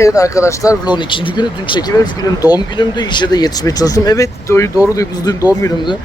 Evet arkadaşlar vlogun ikinci günü dün çekiyoruz günün doğum günümdü işe de yetişmeye çalıştım. Evet doğru, doğru duydunuz dün doğum günümdü.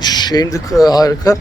Şeyimdi e, harika.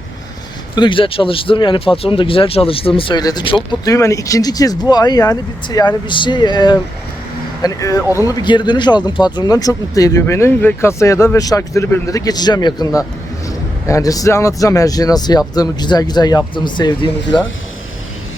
Bu da güzel çalıştım yani patronum da güzel çalıştığımı söyledi. Çok mutluyum hani ikinci kez bu ay yani bir yani bir şey e, hani e, olumlu bir geri dönüş aldım patronumdan çok mutlu ediyor beni ve kasaya da ve şarküteri bölümünde de geçeceğim yakında. Yani size anlatacağım her şeyi nasıl yaptığımı, güzel güzel yaptığımı, sevdiğimi falan.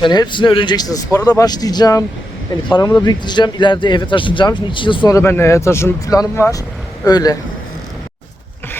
Yani hepsini öğreneceksiniz. Spora da başlayacağım. Yani paramı da biriktireceğim. İleride eve taşınacağım. Şimdi iki yıl sonra ben eve taşınma planım var. Öyle.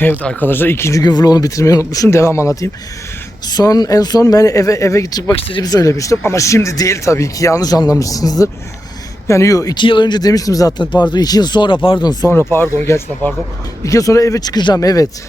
Evet arkadaşlar ikinci gün vlogunu bitirmeyi unutmuşum. Devam anlatayım. Son en son ben eve eve çıkmak istediğimi söylemiştim ama şimdi değil tabii ki yanlış anlamışsınızdır. Yani yok iki yıl önce demiştim zaten pardon iki yıl sonra pardon sonra pardon gerçekten pardon. İki yıl sonra eve çıkacağım evet.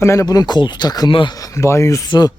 Ama yani bunun koltuk takımı, banyosu,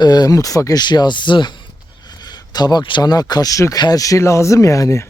e, mutfak eşyası, tabak, çanak, kaşık her şey lazım yani.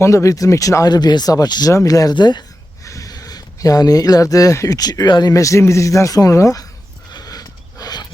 Onu da biriktirmek için ayrı bir hesap açacağım ileride. Yani ileride üç, yani mesleğimi bitirdikten sonra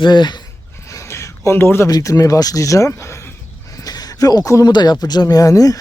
ve onu da orada biriktirmeye başlayacağım. Ve okulumu da yapacağım yani.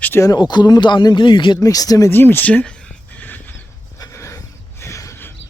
İşte yani okulumu da annemgile yük etmek istemediğim için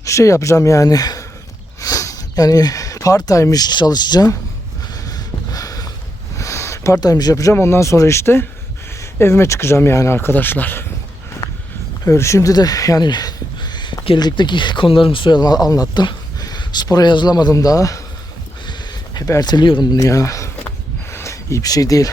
şey yapacağım yani. Yani part time iş çalışacağım. Part time yapacağım. Ondan sonra işte evime çıkacağım yani arkadaşlar. Öyle şimdi de yani gelecekteki konularımı söyle- anlattım. Spora yazılamadım daha. Hep erteliyorum bunu ya. İyi bir şey değil.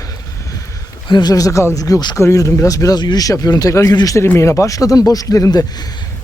Hani sefer kaldım çünkü yokuş yukarı yürüdüm biraz. Biraz yürüyüş yapıyorum. Tekrar yürüyüşlerime yine başladım. Boş günlerimde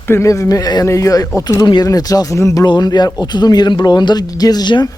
benim evimi yani ya- oturduğum yerin etrafının bloğun yani oturduğum yerin bloğunda gezeceğim.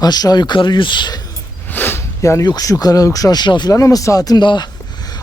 Aşağı yukarı 100 yani yokuş yukarı yokuş aşağı falan ama saatim daha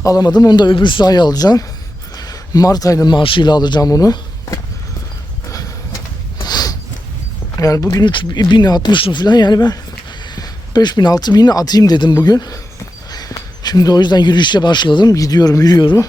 alamadım. Onu da öbür ay alacağım. Mart ayının maaşıyla alacağım onu. Yani bugün 3000 atmıştım falan yani ben 5000 6000'i atayım dedim bugün. Şimdi o yüzden yürüyüşe başladım. Gidiyorum, yürüyorum.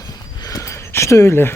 İşte öyle.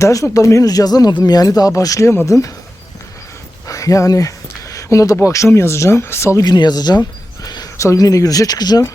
Ders notlarımı henüz yazamadım yani daha başlayamadım. Yani onları da bu akşam yazacağım. Salı günü yazacağım. Salı günü yine yürüyüşe çıkacağım.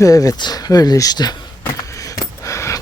Ve evet öyle işte.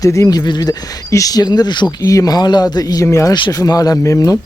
Dediğim gibi bir de iş yerinde de çok iyiyim. Hala da iyiyim yani. Şefim hala memnun.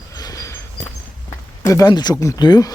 Ve ben de çok mutluyum.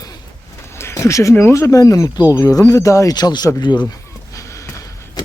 Çünkü şefim memnun olursa ben de mutlu oluyorum ve daha iyi çalışabiliyorum.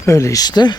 Öyle işte.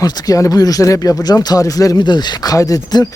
Artık yani bu yürüyüşleri hep yapacağım. Tariflerimi de kaydettim.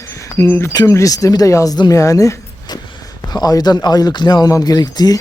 Tüm listemi de yazdım yani. Aydan aylık ne almam gerektiği.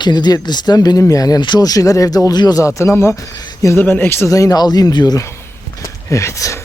Kendi diyet listem benim yani. Yani çoğu şeyler evde oluyor zaten ama yine de ben ekstradan yine alayım diyorum. Evet.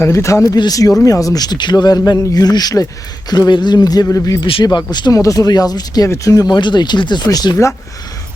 Yani bir tane birisi yorum yazmıştı kilo vermen yürüyüşle kilo verilir mi diye böyle bir, bir şey bakmıştım. O da sonra yazmıştı ki evet tüm gün boyunca da 2 litre su içtir falan.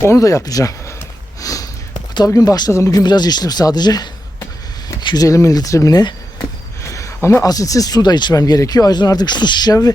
Onu da yapacağım. Tabii gün başladım. Bugün biraz içtim sadece. 250 mililitre mi ne? Ama asitsiz su da içmem gerekiyor. O yüzden artık su şişem ve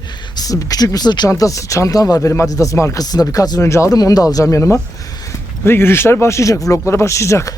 küçük bir sırt çanta, çantam var benim Adidas markasında. Birkaç sene önce aldım. Onu da alacağım yanıma. Ve yürüyüşler başlayacak. Vloglara başlayacak.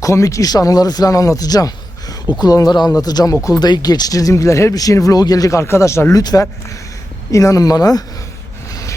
Komik iş anıları falan anlatacağım. Okul anıları anlatacağım. Okulda ilk geçirdiğim günler. Her bir şeyin vlogu gelecek arkadaşlar. Lütfen inanın bana.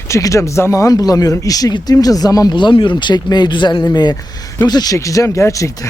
Çekeceğim. Zaman bulamıyorum. İşe gittiğim için zaman bulamıyorum çekmeye, düzenlemeye. Yoksa çekeceğim gerçekten.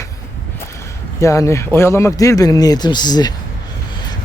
Yani oyalamak değil benim niyetim sizi.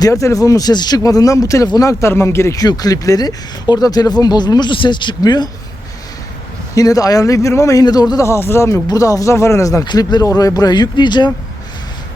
Diğer telefonumun sesi çıkmadığından bu telefona aktarmam gerekiyor klipleri. Orada telefon bozulmuştu ses çıkmıyor. Yine de ayarlayabilirim ama yine de orada da hafızam yok. Burada hafızam var en azından. Klipleri oraya buraya yükleyeceğim.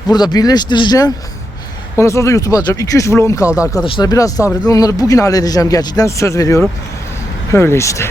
Burada birleştireceğim. Ondan sonra da YouTube'a atacağım. 2-3 vlogum kaldı arkadaşlar. Biraz sabredin. Onları bugün halledeceğim gerçekten. Söz veriyorum. Öyle işte.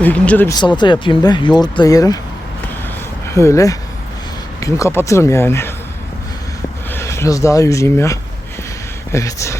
Eve de bir salata yapayım be. Yoğurtla yerim. Öyle. Günü kapatırım yani. Biraz daha yürüyeyim ya. Evet.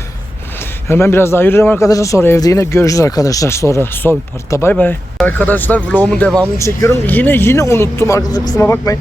Hemen biraz daha yürüyeceğim arkadaşlar. Sonra evde yine görüşürüz arkadaşlar. Sonra son partta bay bay. Arkadaşlar vlogumun devamını çekiyorum. Yine yine unuttum arkadaşlar kusura bakmayın.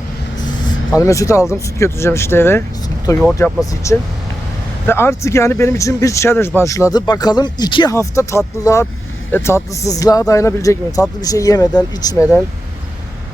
Anneme süt aldım. Süt götüreceğim işte eve. Süt yoğurt yapması için. Ve artık yani benim için bir challenge başladı. Bakalım iki hafta tatlılığa, e, tatlısızlığa dayanabilecek miyim? Tatlı bir şey yemeden, içmeden.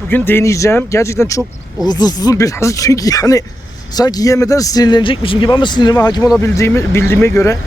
Bugün deneyeceğim. Gerçekten çok huzursuzum biraz çünkü yani sanki yemeden sinirlenecekmişim gibi ama sinirime hakim olabildiğimi bildiğime göre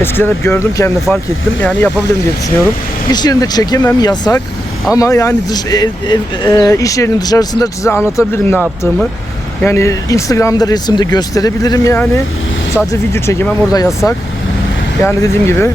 eskiden hep gördüm kendimi fark ettim. Yani yapabilirim diye düşünüyorum. İş yerinde çekemem yasak. Ama yani dış, ev- ev- e, iş yerinin dışarısında size anlatabilirim ne yaptığımı. Yani Instagram'da resimde gösterebilirim yani. Sadece video çekemem orada yasak. Yani dediğim gibi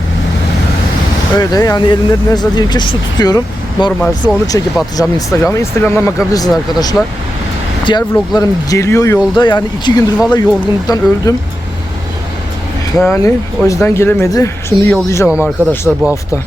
öyle yani elimde mesela diyelim ki şu tutuyorum. Normal su onu çekip atacağım Instagram'a. Instagram'dan bakabilirsiniz arkadaşlar. Diğer vloglarım geliyor yolda. Yani iki gündür valla yorgunluktan öldüm. Yani o yüzden gelemedi. Şimdi yollayacağım ama arkadaşlar bu hafta.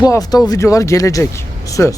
Bu hafta o videolar gelecek. Söz.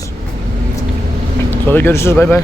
Sonra görüşürüz bay bay.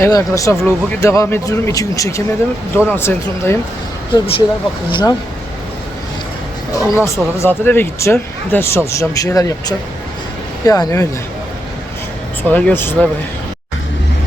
Evet arkadaşlar vlogu devam ediyorum. İki gün çekemedim. Donald Centrum'dayım. Biraz bir şeyler bakacağım. Ondan sonra zaten eve gideceğim. Ders çalışacağım. Bir şeyler yapacağım. Yani öyle. Sonra görüşürüz bay bay.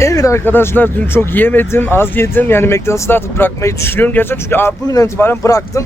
Evet arkadaşlar dün çok yemedim, az yedim. Yani McDonald's'ı da artık bırakmayı düşünüyorum. Gerçekten çünkü abi bugünden itibaren bıraktım.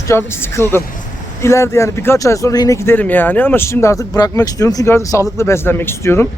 Çünkü artık sıkıldım. İleride yani birkaç ay sonra yine giderim yani ama şimdi artık bırakmak istiyorum. Çünkü artık sağlıklı beslenmek istiyorum.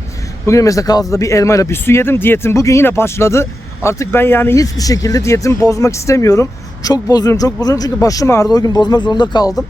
Bugün mesela kahvaltıda bir elmayla bir su yedim. Diyetim bugün yine başladı. Artık ben yani hiçbir şekilde diyetimi bozmak istemiyorum. Çok bozuyorum, çok bozuyorum çünkü başım ağrıdı. O gün bozmak zorunda kaldım.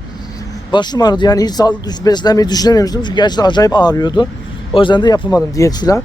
Başım ağrıdı yani hiç sağlıklı beslenmeyi düşünememiştim. Çünkü gerçekten acayip ağrıyordu. O yüzden de yapamadım diyet falan.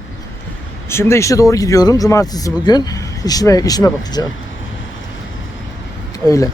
Şimdi işe doğru gidiyorum. Cumartesi bugün. İşime, işime bakacağım. Öyle.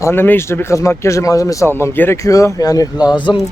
Anneme işte birkaç makyaj malzemesi almam gerekiyor. Yani lazım.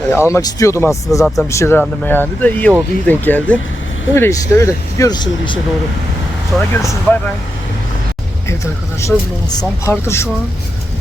Yani almak istiyordum aslında zaten bir şeyler anneme yani de iyi oldu, iyi denk geldi. Öyle işte öyle. Gidiyoruz şimdi işe doğru. Sonra görüşürüz. Bay bay. Evet arkadaşlar vlogun son parkır şu an.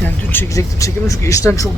Yani dün çekecektim çekemedim çünkü işten çok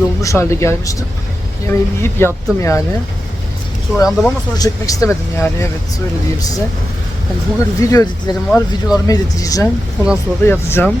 yorulmuş halde gelmiştim. Yemeğimi yiyip yattım yani. Sonra uyandım ama sonra çekmek istemedim yani evet öyle diyeyim size. Hani bugün video editlerim var. Videolarımı editleyeceğim. Ondan sonra da yatacağım.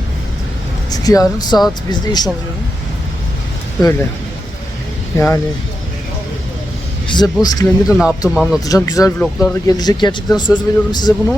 Çünkü yarın saat bizde iş alıyorum. Öyle. Yani size boş günlerinde de ne yaptığımı anlatacağım. Güzel vloglar da gelecek. Gerçekten söz veriyorum size bunu.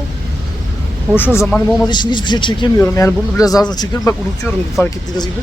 Ama şu an zamanım olmadığı için hiçbir şey çekemiyorum. Yani bunu biraz az çekiyorum. Bak unutuyorum fark ettiğiniz gibi.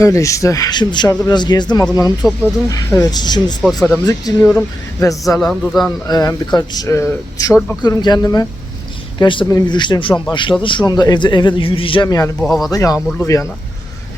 Öyle işte. Şimdi dışarıda biraz gezdim, adımlarımı topladım. Evet, şimdi Spotify'da müzik dinliyorum ve Zalando'dan e, birkaç e, tişört bakıyorum kendime. Gerçekten benim yürüyüşlerim şu an başladı. Şu anda evde eve de yürüyeceğim yani bu havada, yağmurlu bir yana.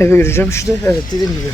Eve yürüyeceğim işte. Evet, dediğim gibi.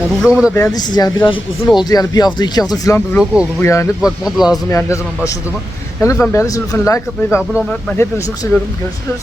Yani bu vlogumu da beğendiyseniz yani birazcık uzun oldu yani bir hafta iki hafta falan bir vlog oldu bu yani. Bakmam lazım yani ne zaman başladığımı. Yani lütfen beğendiyseniz lütfen like atmayı ve abone olmayı unutmayın. Hepinizi çok seviyorum. Görüşürüz.